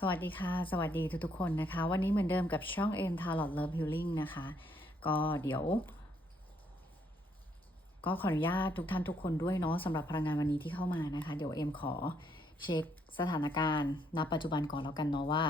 สวัสดีค่ะ สวัสดีทุกๆคนนะคะ วันนี้เหมือนเดิมกับช่อง M Tarot Love Healing นะคะ ก็เดี๋ยว ก็ขออนุญาตทุกท่านทุกคนด้วยเนาะสำหรับพลังงานวันนี้ที่เข้ามานะคะ เดี๋ยวเอ็มขอเช็คสถานการณ์ณปัจจุบันก่อนแล้วกันเนาะว่า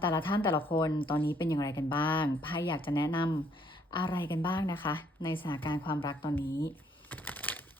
แต่ละท่านแต่ละคนตอนนี้เป็นอย่างไรกันบ้างไพ่อยากจะแนะนำอะไรกันบ้างนะคะ ในสถานการณ์ความรักตอนนี้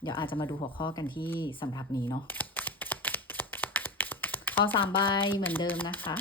เดี๋ยวอาจจะมาดูหัวข้อกันที่สำหรับนี้เนาะ อสามใบเหมือนเดิมนะคะ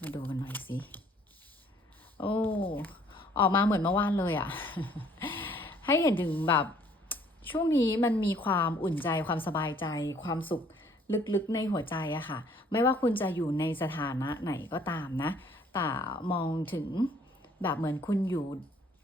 มาดูกันหน่อยสิ โอ้ ออกมาเหมือนเมื่อวานเลยอะ่ะ ให้เห็นถึงแบบช่วงนี้มันมีความอุ่นใจความสบายใจ ความสุขลึกๆในหัวใจอะค่ะ ไม่ว่าคุณจะอยู่ในสถานะไหนก็ตามนะ แต่มองถึงแบบเหมือนคุณอยู่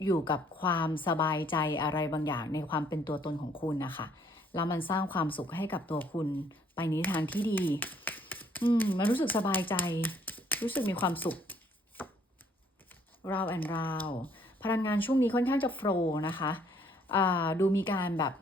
อยู่กับความสบายใจอะไรบางอย่างในความเป็นตัวตนของคุณนะคะ แล้วมันสร้างความสุขให้กับตัวคุณ ไปในทางที่ดี อืมมันรู้สึกสบายใจ รู้สึกมีความสุขราวแอนราวพลังงานช่วงนี้ค่อนข้างจะโฟล์นะคะอ่าดูมีการแบบ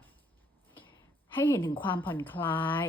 ให้เห็นถึงความผ่อนคลาย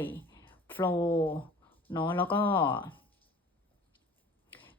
โฟล์เนาะแล้วก็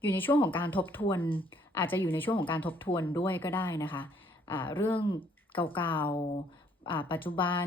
อยู่ในช่วงของการทบทวน อาจจะอยู่ในช่วงของการทบทวนด้วยก็ได้นะคะะเรื่องเก่าๆปัจจุบัน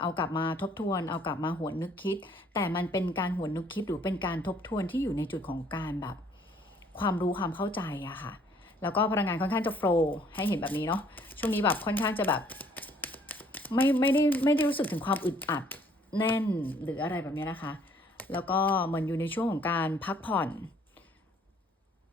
เอากลับมาทบทวน เอากลับมาหวนนึกคิด แต่มันเป็นการหวนนึกคิดหรือเป็นการทบทวนที่อยู่ในจุดของการแบบ ความรู้ความเข้าใจอะค่ะ แล้วก็พลังงานค่อนข้างจะโฟล์ให้เห็นแบบนี้เนาะ ช่วงนี้แบบค่อนข้างจะแบบ ไม่ไม่ได้ไม่ได้รู้สึกถึงความอึดอัดแน่นหรืออะไรแบบนี้นะคะ แล้วก็เหมือนอยู่ในช่วงของการพักผ่อน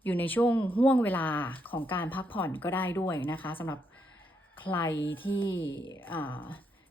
อยู่ในช่วงห่วงเวลาของการพักผ่อนก็ได้ด้วยนะคะสำหรับใครที่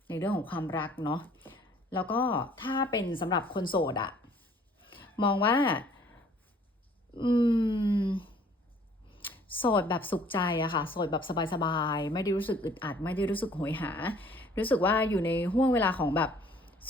ในเรื่องของความรักเนาะแล้วก็ถ้าเป็นสำหรับคนโสดอะมองว่าอืมโสดแบบสุขใจอะค่ะโสดแบบสบายๆ ไม่ได้รู้สึกอึดอัด ไม่ได้รู้สึกโหยหา รู้สึกว่าอยู่ในห่วงเวลาของแบบ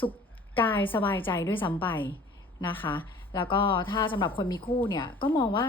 สุขกายสบายใจด้วยซ้ำไปนะคะ แล้วก็ถ้าสำหรับคนมีคู่เนี่ยก็มองว่า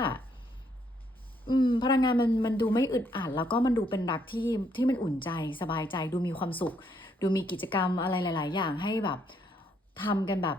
อืมพลังงานมันมันดูไม่อึดอัด แล้วก็มันดูเป็นรักที่ที่มันอุ่นใจสบายใจดูมีความสุข ดูมีกิจกรรมอะไรหลาย ๆ อย่างให้แบบทำกันแบบ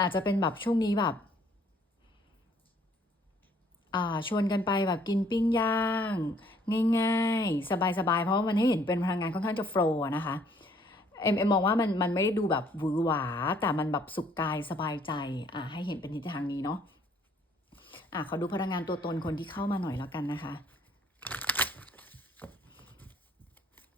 อาจจะเป็นแบบช่วงนี้แบบชวนกันไปแบบกินปิ้งย่าง ง่าย ๆ สบาย ๆ เพราะว่ามันให้เห็นเป็นพลังงานค่อนข้างจะโฟล์นะคะเอ็มเอ็มมองว่ามันมันไม่ได้ดูแบบหวือหวา แต่มันแบบสุขกายสบายใจอ่าให้เห็นเป็นทิศทางนี้เนาะอ่าขอดูพลังงานตัวตนคนที่เข้ามาหน่อยแล้วกันนะคะ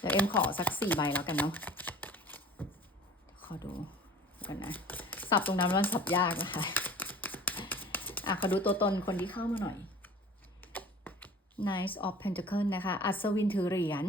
เดี๋ยวเอ็มขอสักสี่ใบแล้วกันเนาะ ขอดูกันนะ สับตรงนั้นมันสับยากนะคะ อะ ขอดูตัวตนคนที่เข้ามาหน่อย Nice of Pentacle นะคะ อัศวินถือเหรียญ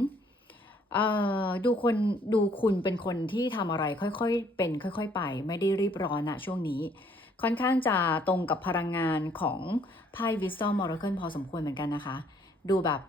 ดูคนดูคุณเป็นคนที่ทำอะไรค่อยๆ เป็นค่อยๆ ไป ไม่ได้รีบร้อนนะช่วงนี้ ค่อนข้างจะตรงกับพลังงานของไพ่ Wisdom Oracle พอสมควรเหมือนกันนะคะ ดูแบบ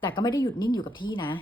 แต่ก็ไม่ได้หยุดนิ่งอยู่กับที่นะ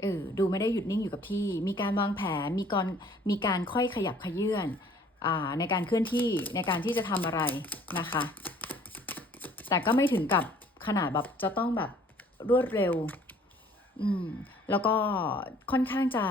เออดูไม่ได้หยุดนิ่งอยู่กับที่ มีการวางแผนมีการมีการค่อยขยับขยื่นในการเคลื่อนที่ในการที่จะทำอะไรนะคะ แต่ก็ไม่ถึงกับขนาดแบบจะต้องแบบรวดเร็ว อืม แล้วก็ค่อนข้างจะ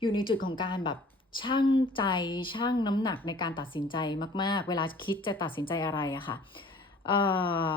อยู่ในจุดของการแบบช่างใจช่างน้ำหนักในการตัดสินใจมาก ๆ เวลาคิดจะตัดสินใจอะไรอะค่ะ เอ่อ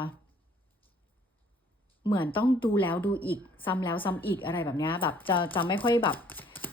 เหมือนต้องดูแล้วดูอีกซ้ำแล้วซ้ำอีกอะไรแบบนี้แบบจะจะไม่ค่อยแบบ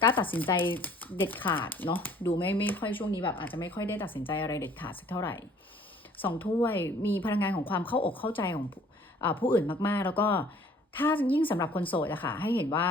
กล้าตัดสินใจเด็ดขาดเนาะดูไม่ไม่ค่อยช่วงนี้แบบอาจจะไม่ค่อยได้ตัดสินใจอะไรเด็ดขาดสักเท่าไหร่สองถ้วยมีพลังงานของความเข้าอกเข้าใจของผู้อื่นมากๆ แล้วก็ถ้ายิ่งสำหรับคนโสดอะค่ะ ให้เห็นว่า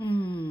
อืม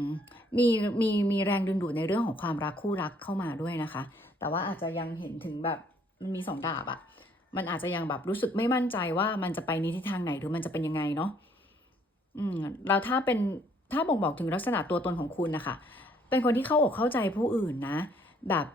มีมีมีแรงดึงดูดในเรื่องของความรักคู่รักเข้ามาด้วยนะคะ แต่ว่าอาจจะยังเห็นถึงแบบมันมีสองดาบอะ มันอาจจะยังแบบรู้สึกไม่มั่นใจว่ามันจะไปในทิศทางไหนหรือมันจะเป็นยังไงเนาะอืมเราถ้าเป็นถ้าบ่งบอกถึงลักษณะตัวตนของคุณนะคะ เป็นคนที่เข้าอกเข้าใจผู้อื่นนะ แบบ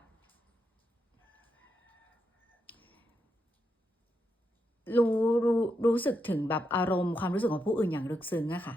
รู้รู้รู้สึกถึงแบบอารมณ์ความรู้สึกของผู้อื่นอย่างลึกซึ้งอะค่ะ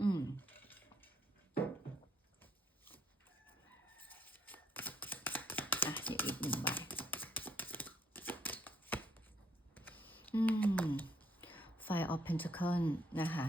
อืมอะเดี๋ยวอีกหนึ่งใบ อืม Five of Pentacle นะคะ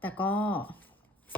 แต่ก็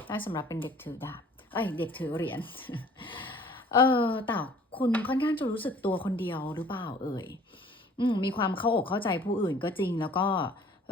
ได้สำหรับเป็นเด็กถือดาบ เอ้ย เด็กถือเหรียญ เออแต่คุณค่อนข้างจะรู้สึกตัวคนเดียวหรือเปล่าเอ่ยอืมมีความเข้าอกเข้าใจผู้อื่นก็จริง แล้วก็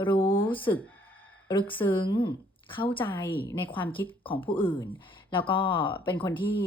รู้สึกลึกซึ้งเข้าใจในความคิดของผู้อื่น แล้วก็เป็นคนที่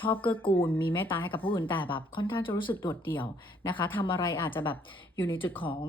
ชอบเกื้อกูล มีเมตตาให้กับผู้อื่นแต่แบบค่อนข้างจะรู้สึกโดดเดี่ยวนะคะทำอะไรอาจจะแบบอยู่ในจุดของ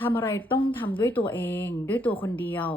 ทำอะไรต้องทำด้วยตัวเองด้วยตัวคนเดียว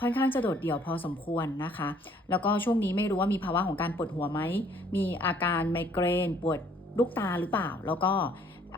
ค่อนข้างจะโดดเดี่ยวพอสมควรนะคะ แล้วก็ช่วงนี้ไม่รู้ว่ามีภาวะของการปวดหัวไหม มีอาการไมเกรน ปวดลูกตาหรือเปล่า แล้วก็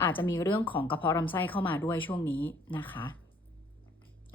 อาจจะมีเรื่องของกระเพาะลำไส้เข้ามาด้วยช่วงนี้นะคะ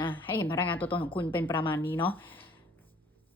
อะให้เห็นพลังงานตัวตนของคุณเป็นประมาณนี้เนาะ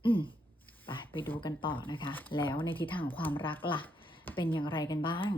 อืมไปไปดูกันต่อนะคะ แล้วในทิศทางของความรักล่ะ เป็นอย่างไรกันบ้าง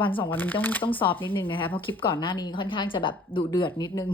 วันสองวันนี้ต้องต้องซอฟนิดนึงนะคะเพราะคลิปก่อนหน้านี้ค่อนข้างจะแบบดุเดือดนิดนึง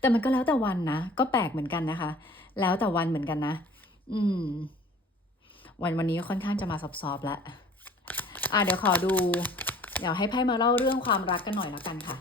แต่มันก็แล้วแต่วันนะ ก็แปลกเหมือนกันนะคะ แล้วแต่วันเหมือนกันนะ อืม วันวันนี้ค่อนข้างจะมาซอฟๆแล้วอะเดี๋ยวขอดู เดี๋ยวให้ไพ่มาเล่าเรื่องความรักกันหน่อยแล้วกันค่ะ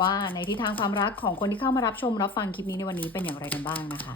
ว่าในทิศทางความรักของคนที่เข้ามารับชมรับฟังคลิปนี้ในวันนี้เป็นอย่างไรกันบ้างนะคะ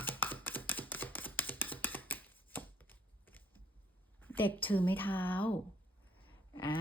เด็กถือไม้เท้า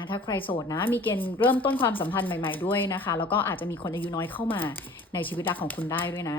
ถ้าใครโสดนะ มีเกณฑ์เริ่มต้นความสัมพันธ์ใหม่ ๆด้วยนะคะ แล้วก็อาจจะมีคนอายุน้อยเข้ามาในชีวิตรักของคุณได้ด้วยนะ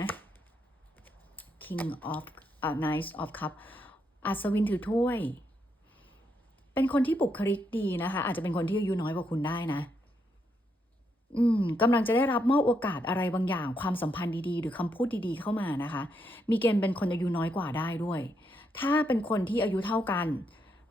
King of อ่า Knight of Cup อัศวินถือถ้วย เป็นคนที่บุคลิกดีนะคะ อาจจะเป็นคนที่อายุน้อยกว่าคุณได้นะ อืมกำลังจะได้รับมอบโอกาสอะไรบางอย่าง ความสัมพันธ์ดีๆ หรือคำพูดดีๆเข้ามานะคะ มีเกณฑ์เป็นคนอายุน้อยกว่าได้ด้วย ถ้าเป็นคนที่อายุเท่ากัน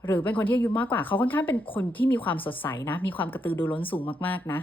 หรือเป็นคนที่อายุมากกว่าเขาค่อนข้างเป็นคนที่มีความสดใสนะ มีความกระตือรือร้นสูงมากๆนะ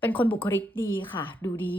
เป็นคนบุคลิกดีค่ะ ดูดี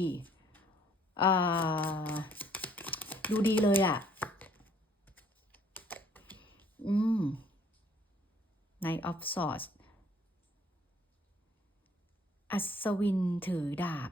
ดูดีเลยอะ่ะ อืม Knight of Swords อัศวินถือดาบ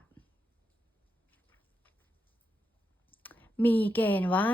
มีเกณฑ์ว่า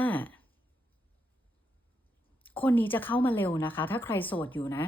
คนนี้จะเข้ามาเร็วนะคะ ถ้าใครโสดอยู่นะ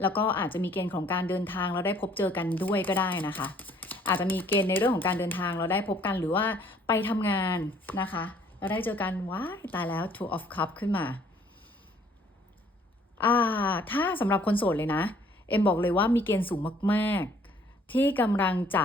แล้วก็อาจจะมีเกณฑ์ของการเดินทางแล้วได้พบเจอกันด้วยก็ได้นะคะ อาจจะมีเกณฑ์ในเรื่องของการเดินทางเราได้พบกันหรือว่าไปทำงานนะคะเราได้เจอกันว้ายตายแล้ว two of cup ขึ้นมาอ่าถ้าสำหรับคนโสดเลยนะ เอ็มบอกเลยว่ามีเกณฑ์สูงมากๆ ที่กำลังจะ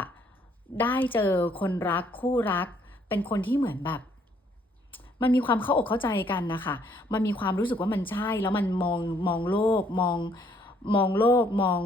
ได้เจอคนรักคู่รัก เป็นคนที่เหมือนแบบ มันมีความเข้าอกเข้าใจกันนะคะ มันมีความรู้สึกว่ามันใช่แล้วมันมองมองโลกมองมองโลกมอง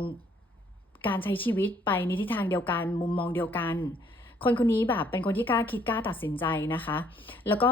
การใช้ชีวิตไปในทิศทางเดียวกัน มุมมองเดียวกัน คนคนนี้แบบเป็นคนที่กล้าคิดกล้าตัดสินใจนะคะ แล้วก็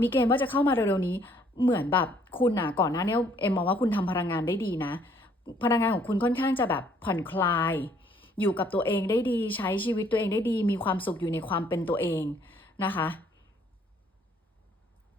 มีเกณฑ์ว่าจะเข้ามาเร็วๆนี้เหมือนแบบคุณอะก่อนหน้านี้เอ็มมองว่าคุณทำพลังงานได้ดีนะ พลังงานของคุณค่อนข้างจะแบบผ่อนคลาย อยู่กับตัวเองได้ดี ใช้ชีวิตตัวเองได้ดี มีความสุขอยู่ในความเป็นตัวเองนะคะ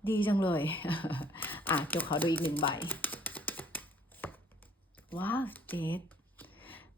ดีจังเลย อะเดี๋ยวขอดูอีกหนึ่งใบ ว้าวเจด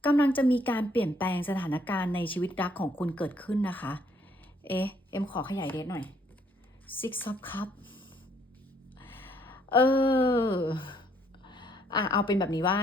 กำลังจะมีการเปลี่ยนแปลงสถานการณ์ในชีวิตรักของคุณเกิดขึ้นนะคะ เอ๊ะ เอ็มขอขยายเดทหน่อย six of cup เออ อะ เอาเป็นแบบนี้ว่า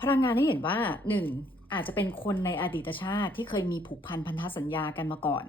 พลังงานให้เห็นว่าหนึ่งอาจจะเป็นคนในอดีตชาติที่เคยมีผูกพันพันธสัญญากันมาก่อน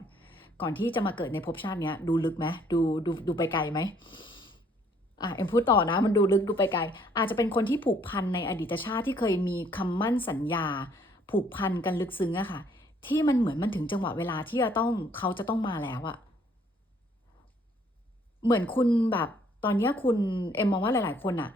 ก่อนที่จะมาเกิดในภพชาติเนี้ยดูลึกไหมดูดูดูไปไกลไหมอะเอ็มพูดต่อนะ มันดูลึกดูไปไกล อาจจะเป็นคนที่ผูกพันในอดีตชาติที่เคยมีคำมั่นสัญญา ผูกพันกันลึกซึ้งอะค่ะ ที่มันเหมือนมันถึงจังหวะเวลาที่จะต้องเขาจะต้องมาแล้วอะเหมือนคุณแบบตอนนี้คุณเอ็มมองว่าหลาย ๆ คนอะ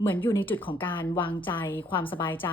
เหมือนอยู่ในจุดของการวางใจความสบายใจ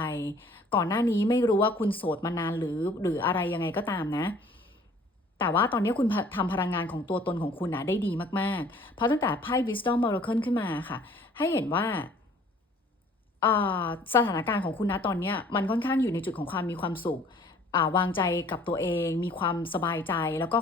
ก่อนหน้านี้ไม่รู้ว่าคุณโสดมานานหรือหรืออะไรยังไงก็ตามนะ แต่ว่าตอนนี้คุณทำพลังงานของตัวตนของคุณนะได้ดีมากๆ เพราะตั้งแต่ไพ่ Wisdom Oracle ขึ้นมาค่ะ ให้เห็นว่าสถานการณ์ของคุณนะตอนนี้มันค่อนข้างอยู่ในจุดของความมีความสุขวางใจกับตัวเอง มีความสบายใจแล้วก็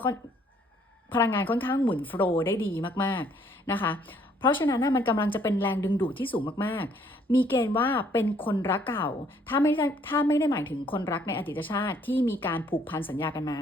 พลังงานค่อนข้างหมุนโฟลว์ได้ดีมากๆนะคะ เพราะฉะนั้นนะมันกำลังจะเป็นแรงดึงดูดที่สูงมากๆ มีเกณฑ์ว่าเป็นคนรักเก่า ถ้าไม่ได้ถ้าไม่ได้หมายถึงคนรักในอดีตชาติที่มีการผูกพันสัญญากันมา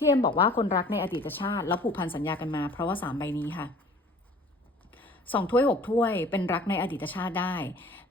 ที่เอ็มบอกว่าคนรักในอดีตชาติ แล้วผูกพันสัญญากันมา เพราะว่าสามใบนี้ค่ะสองถ้วยหกถ้วย เป็นรักในอดีตชาติได้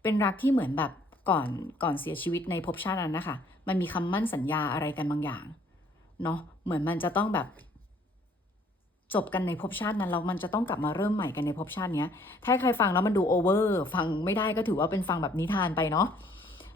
เป็นรักที่เหมือนแบบก่อนก่อนเสียชีวิตในภพชาตินั้นนะคะ มันมีคำมั่นสัญญาอะไรกันบางอย่างเนาะเหมือนมันจะต้องแบบจบกันในภพชาตินั้นแล้วมันจะต้องกลับมาเริ่มใหม่กันในภพชาติเนี้ยถ้าใครฟังแล้วมันดูโอเวอร์ฟังไม่ได้ก็ถือว่าเป็นฟังแบบนิทานไปเนาะ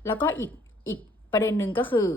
แล้วก็อีกอีกประเด็นหนึ่งก็คือ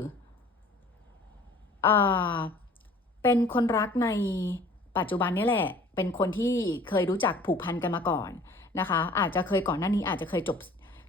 อ่า เป็นคนรักในปัจจุบันนี่แหละ เป็นคนที่เคยรู้จักผูกพันกันมาก่อนนะคะ อาจจะเคยก่อนหน้านี้อาจจะเคยจบ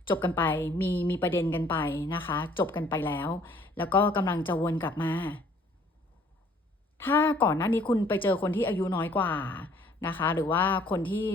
จบกันไป มีมีประเด็นกันไปนะคะ จบกันไปแล้ว แล้วก็กำลังจะวนกลับมา ถ้าก่อนหน้านี้คุณไปเจอคนที่อายุน้อยกว่านะคะ หรือว่าคนที่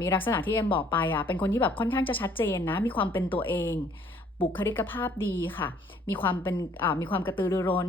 มีลักษณะที่เอ็มบอกไปอะเป็นคนที่แบบค่อนข้างจะชัดเจนนะ มีความเป็นตัวเอง บุคลิกภาพดีค่ะ มีความเป็นมีความกระตือรือร้น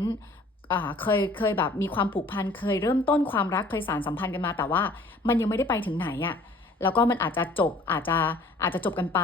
เคยเคยแบบมีความผูกพันเคยเริ่มต้นความรักเคยสารสัมพันธ์กันมา แต่ว่ามันยังไม่ได้ไปถึงไหนอะ่ะแล้วก็มันอาจจะจบอาจจะอาจจะจบกันไป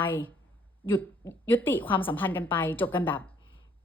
หยุดยุติความสัมพันธ์กันไป จบกันแบบ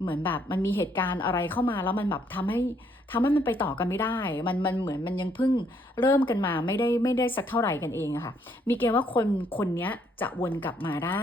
เหมือนแบบมันมีเหตุการณ์อะไรเข้ามาแล้วมันแบบทำให้ทำให้มันไปต่อกันไม่ได้ มันมันเหมือนมันยังเพิ่งเริ่มกันมาไม่ได้ไม่ได้สักเท่าไหร่กันเองอะค่ะ มีเกณฑ์ว่าคนคนนี้จะวนกลับมาได้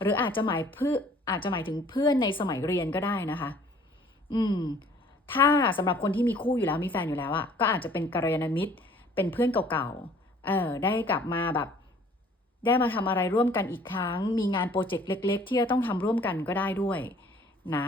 หรืออาจจะหมายเพื่ออาจจะหมายถึงเพื่อนในสมัยเรียนก็ได้นะคะ อืม ถ้าสำหรับคนที่มีคู่อยู่แล้วมีแฟนอยู่แล้วอะก็อาจจะเป็นกัลยาณมิตร เป็นเพื่อนเก่าๆเออได้กลับมาแบบ ได้มาทำอะไรร่วมกันอีกครั้ง มีงานโปรเจกต์เล็ก ๆ ที่จะต้องทำร่วมกันก็ได้ด้วย นะ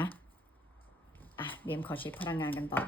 อะเดียวขอเช็คพลังงานกันต่อ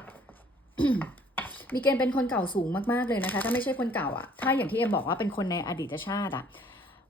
มีเกณฑ์เป็นคนเก่าสูงมากๆเลยนะคะ ถ้าไม่ใช่คนเก่าอะ ถ้าอย่างที่เอ็มบอกว่าเป็นคนในอดีตชาติอะ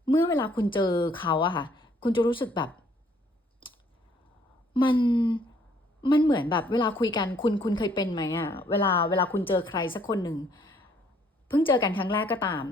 เมื่อเวลาคุณเจอเขาอะค่ะ คุณจะรู้สึกแบบ มัน มันเหมือนแบบเวลาคุยกันคุณคุณเคยเป็นไหมอะเวลาเวลาคุณเจอใครสักคนหนึ่งเพิ่งเจอกันครั้งแรกก็ตาม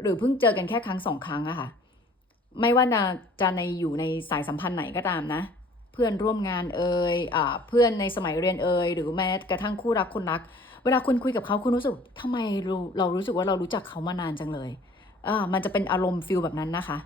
หรือเพิ่งเจอกันแค่ครั้งสองครั้งอะค่ะ ไม่ว่าจะจะในอยู่ในสายสัมพันธ์ไหนก็ตามนะ เพื่อนร่วมงานเอ่ยอ่าเพื่อนในสมัยเรียนเอ่ยหรือแม้กระทั่งคู่รักคนรัก เวลาคุณคุยกับเขาคุณรู้สึกทำไมเราเรารู้สึกว่าเรารู้จักเขามานานจังเลยอ่ามันจะเป็นอารมณ์ฟิลแบบนั้นนะคะ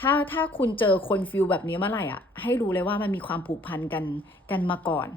ถ้าถ้าคุณเจอคนฟิลแบบนี้เมื่อไหร่อะ ให้รู้เลยว่ามันมีความผูกพันกันกันมาก่อน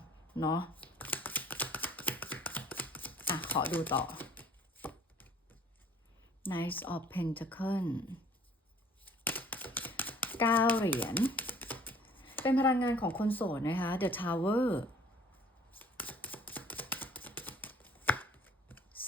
เนาะอะ ขอดูต่อ Knight of Pentacle เก้าเหรียญ เป็นพลังงานของคนโสดนะคะ The Tower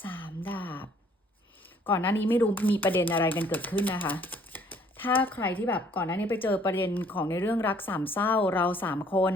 สามดาบ ก่อนหน้านี้ไม่รู้มีประเด็นอะไรกันเกิดขึ้นนะคะ ถ้าใครที่แบบก่อนหน้านี้ไปเจอประเด็นของในเรื่องรักสามเศร้าเราสามคน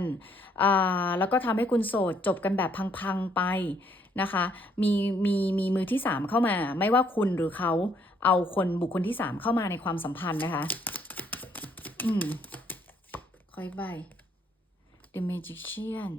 อ่าแล้วก็ทำให้คุณโสดจบกันแบบพังๆไปนะคะมีมีมีมือที่สามเข้ามา ไม่ว่าคุณหรือเขาเอาคนบุคคลที่สามเข้ามาในความสัมพันธ์นะคะ อืมคอยใบ The Magician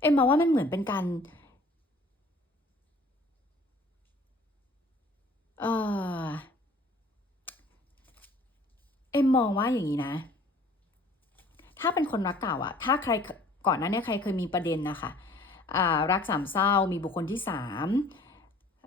เอ็มมองว่ามันเหมือนเป็นการเออ เอ็มมองว่าอย่างนี้นะ ถ้าเป็นคนรักเก่าอะถ้าใครก่อนหน้านี้ใครเคยมีประเด็นนะคะอ่ารักสามเศร้ามีบุคคลที่สาม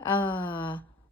เอ่อ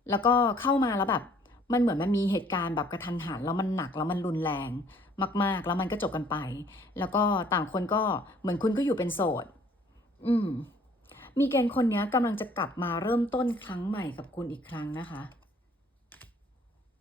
แล้วก็เข้ามาแล้วแบบ มันเหมือนมันมีเหตุการณ์แบบกระทันหันแล้วมันหนักแล้วมันรุนแรงมาก ๆ แล้วมันก็จบกันไป แล้วก็ต่างคนก็เหมือนคุณก็อยู่เป็นโสด อืม มีเกณฑ์คนนี้กำลังจะกลับมาเริ่มต้นครั้งใหม่กับคุณอีกครั้งนะคะ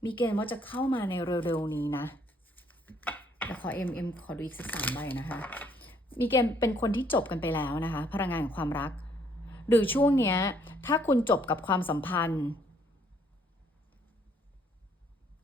มีเกณฑ์ว่าจะเข้ามาในเร็วๆนี้นะแต่ขอเอ็มเอ็มขอดูอีกสักสามใบนะคะ มีเกณฑ์เป็นคนที่จบกันไปแล้วนะคะ พลังงานของความรัก หรือช่วงเนี้ย ถ้าคุณจบกับความสัมพันธ์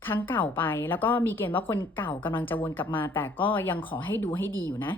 ครั้งเก่าไป แล้วก็มีเกณฑ์ว่าคนเก่ากำลังจะวนกลับมา แต่ก็ยังขอให้ดูให้ดีอยู่นะ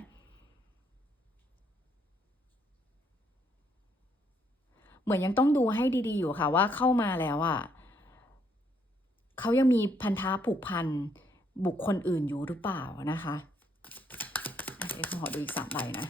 เหมือนยังต้องดูให้ดีๆอยู่ค่ะว่าเข้ามาแล้วอะ เขายังมีพันธะผูกพันบุคคลอื่นอยู่หรือเปล่านะคะเดี๋ยขอดูอีกสามใบนะ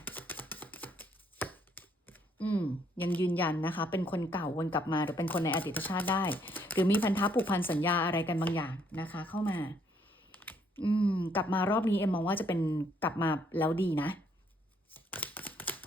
อืม ยังยืนยันนะคะ เป็นคนเก่าวนกลับมาหรือเป็นคนในอดีตชาติได้ หรือมีพันธะผูกพันสัญญาอะไรกันบางอย่างนะคะ เข้ามา อืม กลับมารอบนี้เอ็มมองว่าจะเป็นกลับมาแล้วดีนะ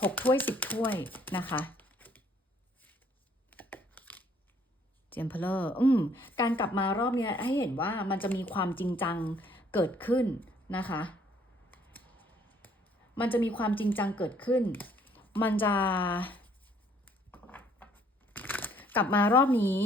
หกถ้วยสิบถ้วยนะคะ เจมเพลอร์อืมการกลับมารอบนี้ให้เห็นว่ามันจะมีความจริงจังเกิดขึ้นนะคะ มันจะมีความจริงจังเกิดขึ้น มันจะ กลับมารอบนี้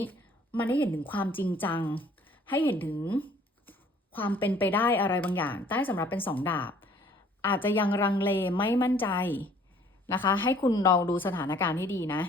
มันให้เห็นถึงความจริงจัง ให้เห็นถึงความเป็นไปได้อะไรบางอย่าง ใต้สำหรับเป็นสองดาบ อาจจะยังรังเลไม่มั่นใจนะคะ ให้คุณลองดูสถานการณ์ให้ดีนะ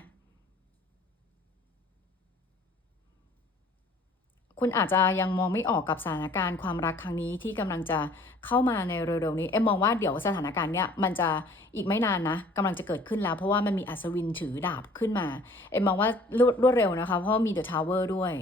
คุณอาจจะยังมองไม่ออกกับสถานการณ์ความรักครั้งนี้ที่กำลังจะเข้ามาในเร็วๆนี้ เอ็มมองว่าเดี๋ยวสถานการณ์เนี้ยมันจะอีกไม่นานนะกำลังจะเกิดขึ้นแล้ว เพราะว่ามันมีอัศวินถือดาบขึ้นมา เอ็มมองว่ารวดรวดเร็วนะคะ เพราะมีเดอะทาวเวอร์ด้วย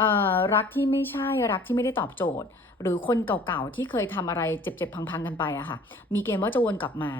อ่อรักที่ไม่ใช่รักที่ไม่ได้ตอบโจทย์ หรือคนเก่าๆ ที่เคยทำอะไรเจ็บๆ พังๆ กันไปอะค่ะ มีเกณฑ์ว่าจะวนกลับมา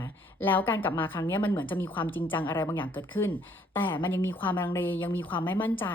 แล้วการกลับมาครั้งนี้มันเหมือนจะมีความจริงจังอะไรบางอย่างเกิดขึ้น แต่มันยังมีความลังเลยังมีความไม่มั่นใจ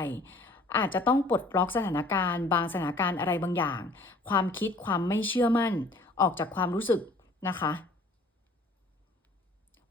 อาจจะต้องปลดล็อกสถานการณ์ บางสถานการณ์อะไรบางอย่าง ความคิดความไม่เชื่อมั่น ออกจากความรู้สึกนะคะ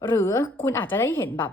หรือคุณอาจจะได้เห็นแบบ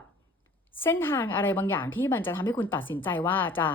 เส้นทางอะไรบางอย่างที่มันจะทำให้คุณตัดสินใจว่าจะ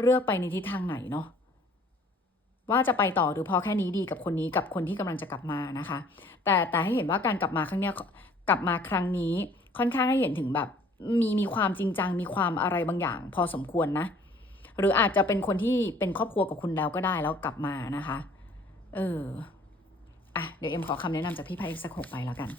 เลือกไปในทิศทางไหนเนาะว่าจะไปต่อหรือพอแค่นี้ดีกับคนนี้กับคนที่กำลังจะกลับมานะคะ แต่แต่ให้เห็นว่าการกลับมาครั้งเนี้ยกลับมาครั้งนี้ค่อนข้างให้เห็นถึงแบบมีมีความจริงจังมีความอะไรบางอย่าง พอสมควรนะ หรืออาจจะเป็นคนที่เป็นครอบครัวกับคุณแล้วก็ได้แล้วกลับมานะคะ เอออะเดี๋ยวเอ็มขอคำแนะนำจากพี่ไพ่อีกสักหกไปแล้วกัน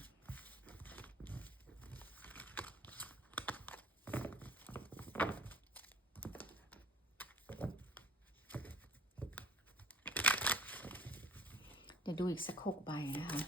เดี๋ยวดูอีกสักหกใบนะคะ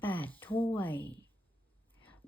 แปดถ้วย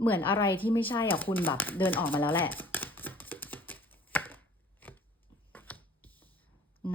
เหมือนอะไรที่ไม่ใช่อะคุณแบบเดินออกมาแล้วแหละ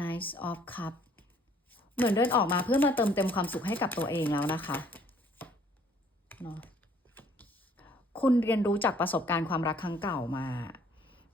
Nice of Cup เหมือนเดินออกมาเพื่อมาเติมเต็มความสุขให้กับตัวเองแล้วนะคะเนาะคุณเรียนรู้จากประสบการณ์ความรักครั้งเก่ามา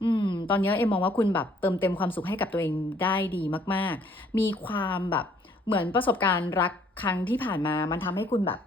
อืม ตอนนี้เอ็มมองว่าคุณแบบเติมเต็มความสุขให้กับตัวเองได้ดีมาก ๆ มีความแบบเหมือนประสบการณ์รักครั้งที่ผ่านมา มันทำให้คุณแบบ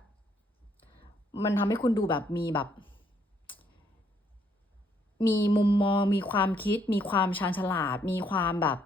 มันทำให้คุณดูแบบมีแบบ มีมุมมอง มีความคิด มีความชาญฉลาด มีความแบบ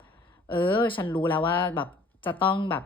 เออ ฉันรู้แล้วว่าแบบจะต้องแบบ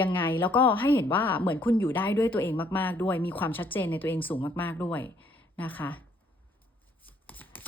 ยังไง แล้วก็ให้เห็นว่าเหมือนคุณอยู่ได้ด้วยตัวเองมาก ๆ ด้วย มีความชัดเจนในตัวเองสูงมาก ๆ ด้วยนะคะ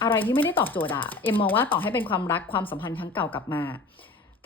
อะไรที่ไม่ได้ตอบโจทย์อะเอ็มมองว่าต่อให้เป็นความรักความสัมพันธ์ครั้งเก่ากลับมา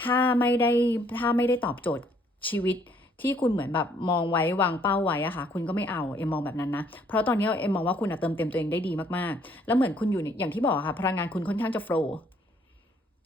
ถ้าไม่ได้ถ้าไม่ได้ตอบโจทย์ชีวิต ที่คุณเหมือนแบบมองไว้วางเป้าไว้อะค่ะ คุณก็ไม่เอาเอ็มมองแบบนั้นนะ เพราะตอนนี้เอ็มมองว่าคุณเติมเต็มตัวเองได้ดีมากๆ แล้วเหมือนคุณอยู่ในอย่างที่บอกค่ะ พลังงานคุณค่อนข้างจะโฟล์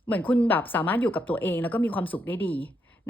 เหมือนคุณแบบสามารถอยู่กับตัวเองแล้วก็มีความสุขได้ดี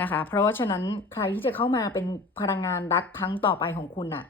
นะคะ เพราะว่าฉะนั้นใครที่จะเข้ามาเป็นพลังงานรักครั้งต่อไปของคุณอะ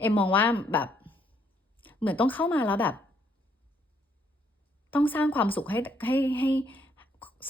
เอ็มมองว่าแบบเหมือนต้องเข้ามาแล้วแบบ ต้องสร้างความสุขให้ให้ให้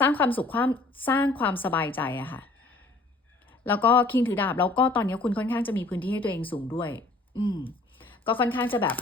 สร้างความสุขความสร้างความสบายใจอะค่ะ แล้วก็คิงถือดาบแล้วก็ตอนนี้คุณค่อนข้างจะมีพื้นที่ให้ตัวเองสูงด้วย อืม ก็ค่อนข้างจะแบบ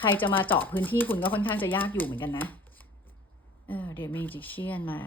ใครจะมาเจาะพื้นที่คุณก็ค่อนข้างจะยากอยู่เหมือนกันนะเออเดวเมจิเชียนมา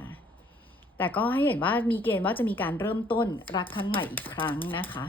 แต่ก็ให้เห็นว่ามีเกณฑ์ว่าจะมีการเริ่มต้นรักครั้งใหม่อีกครั้งนะคะ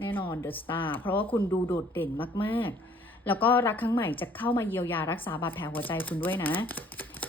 แน่นอนเดอะสตาร์เพราะว่าคุณดูโดดเด่นมากๆ แล้วก็รักครั้งใหม่จะเข้ามาเยียวยารักษาบาดแผลหัวใจคุณด้วยนะ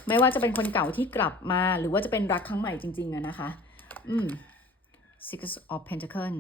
ไม่ว่าจะเป็นคนเก่าที่กลับมา หรือว่าจะเป็นรักครั้งใหม่จริงๆอะนะคะ อืม Six of Pentacle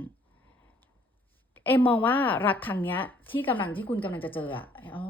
เอ็มมองว่ารักครั้งเนี้ยที่กำลังที่คุณกำลังจะเจออะโอ้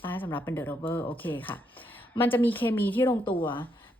ใต้สำหรับเป็นเดอะโรเวอร์โอเคค่ะ มันจะมีเคมีที่ลงตัว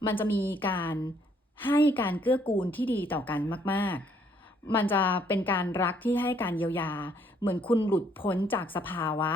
มันจะมีการให้การเกื้อกูลที่ดีต่อกันมาก ๆ มันจะเป็นการรักที่ให้การเยียวยา เหมือนคุณหลุดพ้นจากสภาวะ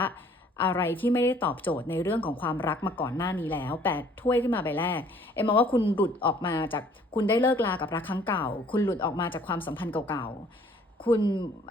อะไรที่ไม่ได้ตอบโจทย์ในเรื่องของความรักมาก่อนหน้านี้แล้วแปดถ้วยขึ้นมาใบแรก เอ็มมองว่าคุณหลุดออกมาจากคุณได้เลิกลากับรักครั้งเก่า คุณหลุดออกมาจากความสัมพันธ์เก่าๆ คุณ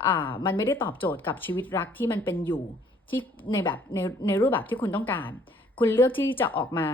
อ่ามันไม่ได้ตอบโจทย์กับชีวิตรักที่มันเป็นอยู่ที่ในแบบในในรูปแบบที่คุณต้องการ คุณเลือกที่จะออกมา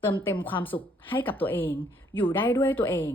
เติมเต็มความสุขให้กับตัวเอง อยู่ได้ด้วยตัวเอง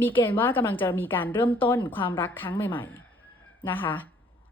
มีเกณฑ์ว่ากำลังจะมีการเริ่มต้นความรักครั้งใหม่ ๆ นะคะ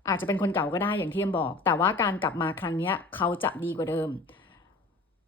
อาจจะเป็นคนเก่าก็ได้อย่างที่เอ็มบอก แต่ว่าการกลับมาครั้งนี้เขาจะดีกว่าเดิม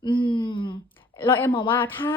อืมเราเอ็มมองว่าถ้า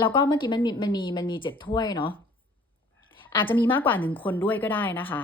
แล้วก็เมื่อกี้มันมีมันมีมันมีเจ็ดถ้วยเนาะอาจจะมีมากกว่าหนึ่งคนด้วยก็ได้นะคะ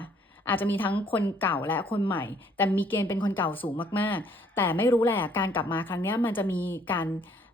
อาจจะมีทั้งคนเก่าและคนใหม่ แต่มีเกณฑ์เป็นคนเก่าสูงมากๆ แต่ไม่รู้แหละการกลับมาครั้งนี้มันจะมีการ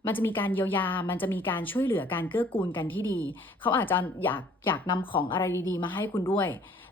มันจะมีการเยียวยา มันจะมีการช่วยเหลือการเกื้อกูลกันที่ดี เขาอาจจะอยากอยากนำของอะไรดีๆ มาให้คุณด้วย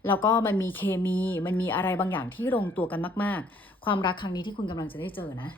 แล้วก็มันมีเคมีมันมีอะไรบางอย่างที่ลงตัวกันมาก ๆ ความรักครั้งนี้ที่คุณกำลังจะได้เจอนะ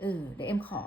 เออเดี๋ยวเอ็มขอ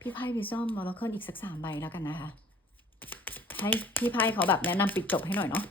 พี่ไพ่วิซอมมอลเคิลอีกสักสามใบแล้วกันนะคะ ให้พี่ไพ่เขาแบบแนะนำปิดจบให้หน่อยเนาะ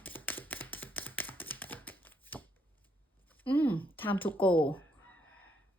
อืม time to go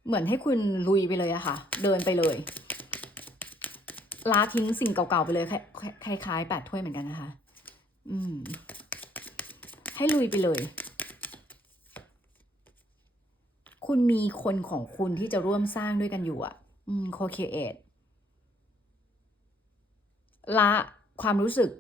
เหมือนให้คุณลุยไปเลยอะค่ะ เดินไปเลยล้าทิ้งสิ่งเก่าๆไปเลยคล้ายๆแปดถ้วยเหมือนกันนะคะ อืม ให้ลุยไปเลย คุณมีคนของคุณที่จะร่วมสร้างด้วยกันอยู่อะอืมโคเคเอทละความรู้สึก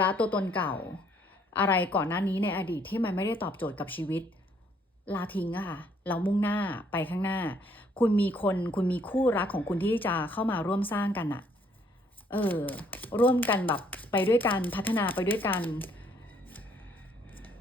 ละตัวตนเก่า อะไรก่อนหน้านี้ในอดีตที่มันไม่ได้ตอบโจทย์กับชีวิตลาทิ้งอะค่ะ เรามุ่งหน้าไปข้างหน้า คุณมีคนคุณมีคู่รักของคุณที่จะเข้ามาร่วมสร้างกันอะเออ ร่วมกันแบบไปด้วยกันพัฒนาไปด้วยกัน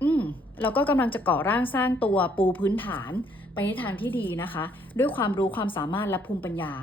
อืมเราก็กำลังจะก่อร่างสร้างตัวปูพื้นฐานไปในทางที่ดีนะคะ ด้วยความรู้ความสามารถและภูมิปัญญา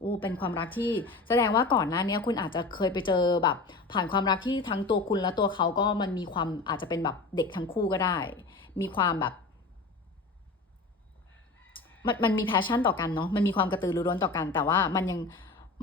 โอ้เป็นความรักที่แสดงว่าก่อนหน้านี้คุณอาจจะเคยไปเจอแบบ ผ่านความรักที่ทั้งตัวคุณและตัวเขาก็มันมีความอาจจะเป็นแบบเด็กทั้งคู่ก็ได้ มีความแบบ มันมันมีแพชชั่นต่อกันเนาะมันมีความกระตือรือร้นต่อกัน แต่ว่ามันยัง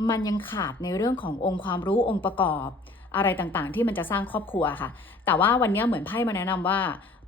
มันยังขาดในเรื่องขององค์ความรู้องค์ประกอบ อะไรต่างๆ ที่มันจะสร้างครอบครัวค่ะ แต่ว่าวันนี้เหมือนไพ่มาแนะนำว่า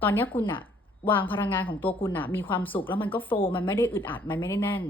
ตอนนี้คุณอะวางพลังงานของตัวคุณอะมีความสุขแล้วมันก็โฟล์มันไม่ได้อึดอัดมันไม่ได้แน่น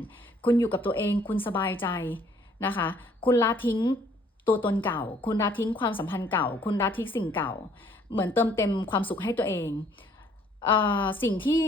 คุณอยู่กับตัวเองคุณสบายใจนะคะ คุณละทิ้งตัวตนเก่า คุณละทิ้งความสัมพันธ์เก่า คุณละทิ้งสิ่งเก่า เหมือนเติมเต็มความสุขให้ตัวเองสิ่งที่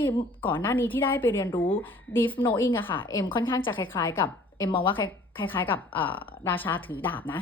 ก่อนหน้านี้ที่ได้ไปเรียนรู้ deep knowing อะค่ะ เอ็มค่อนข้างจะคล้ายๆ กับ เอ็มมองว่าคล้ายๆ กับราชาถือดาบนะ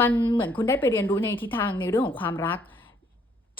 มันเหมือนคุณได้ไปเรียนรู้ในทิศทางในเรื่องของความรัก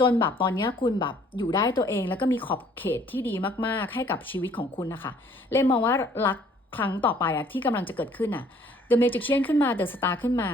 จนแบบตอนนี้คุณแบบอยู่ได้ตัวเอง แล้วก็มีขอบเขตที่ดีมากๆ ให้กับชีวิตของคุณนะคะ เล่นมองว่ารักครั้งต่อไปอะที่กำลังจะเกิดขึ้นอะ The Magician ขึ้นมา The Star ขึ้นมา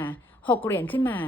หกเหรียญขึ้นมา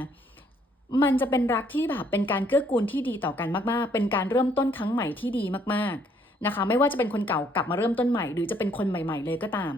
มันจะเป็นรักที่แบบเป็นการเกื้อกูลที่ดีต่อกันมากๆ เป็นการเริ่มต้นครั้งใหม่ที่ดีมากๆนะคะ ไม่ว่าจะเป็นคนเก่ากลับมาเริ่มต้นใหม่ หรือจะเป็นคนใหม่ ๆ เลยก็ตาม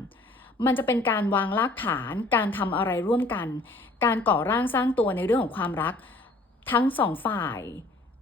มันจะเป็นการวางรากฐาน การทำอะไรร่วมกัน การก่อร่างสร้างตัวในเรื่องของความรัก ทั้งสองฝ่าย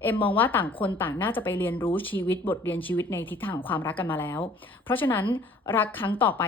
เอ็มมองว่าต่างคนต่างน่าจะไปเรียนรู้ชีวิตบทเรียนชีวิตในทิศทางของความรักกันมาแล้ว เพราะฉะนั้นรักครั้งต่อไป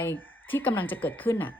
ที่กำลังจะเกิดขึ้นน่ะ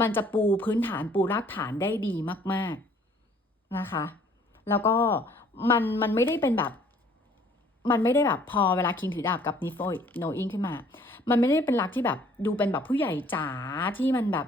มันจะปูพื้นฐานปูรากฐานได้ดีมาก ๆนะคะ แล้วก็มันมันไม่ได้เป็นแบบ มันไม่ได้แบบพอเวลาคิงถือดาบกับนิโฟโนอิงขึ้นมา มันไม่ได้เป็นรักที่แบบดูเป็นแบบผู้ใหญ่จ๋าที่มันแบบ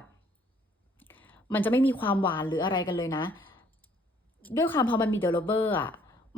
มันจะไม่มีความหวานหรืออะไรกันเลยนะ ด้วยความพอมันมีเดลเวอร์อะ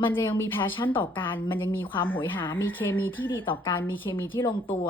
มันจะยังมีแพชชั่นต่อกัน มันยังมีความโหยหา มีเคมีที่ดีต่อกัน มีเคมีที่ลงตัว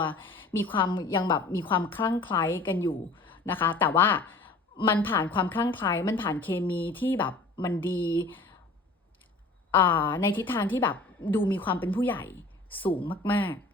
มีความยังแบบมีความคลั่งไคล้กันอยู่นะคะ แต่ว่ามันผ่านความคลั่งไคล้ มันผ่านเคมีที่แบบมันดีในทิศทางที่แบบดูมีความเป็นผู้ใหญ่สูงมาก ๆ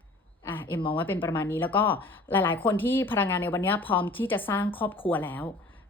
อะเอ็มมองว่าเป็นประมาณนี้แล้วก็หลาย ๆ คนที่พลังงานในวันนี้พร้อมที่จะสร้างครอบครัวแล้ว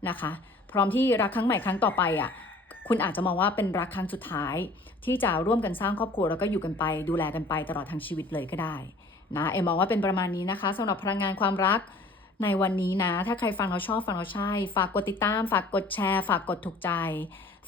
นะคะ พร้อมที่รักครั้งใหม่ครั้งต่อไปอะคุณอาจจะมองว่าเป็นรักครั้งสุดท้าย ที่จะร่วมกันสร้างครอบครัวแล้วก็อยู่กันไปดูแลกันไปตลอดทั้งชีวิตเลยก็ได้นะเอ็มมองว่าเป็นประมาณนี้นะคะสำหรับพลังงานความรักในวันนี้นะ ถ้าใครฟังเราชอบฟังเราใช่ ฝากกดติดตาม ฝากกดแชร์ ฝากกดถูกใจ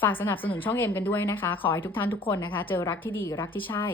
ฝากสนับสนุนช่องเอ็มกันด้วยนะคะ ขอให้ทุกท่านทุกคนนะคะ เจอรักที่ดีรักที่ใช่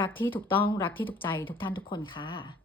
รักที่ถูกต้องรักที่ถูกใจทุกท่านทุกคนค่ะ